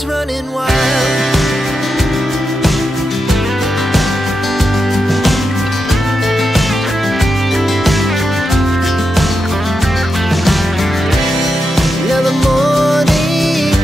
It's running wild. Now the morning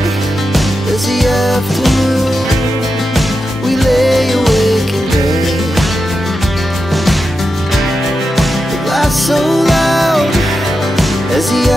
is the afternoon. We lay awake in bed. The glass so loud as the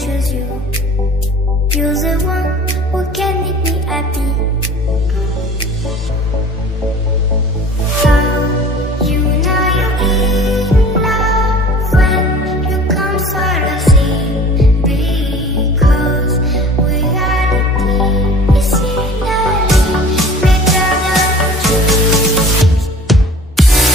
choose you. Use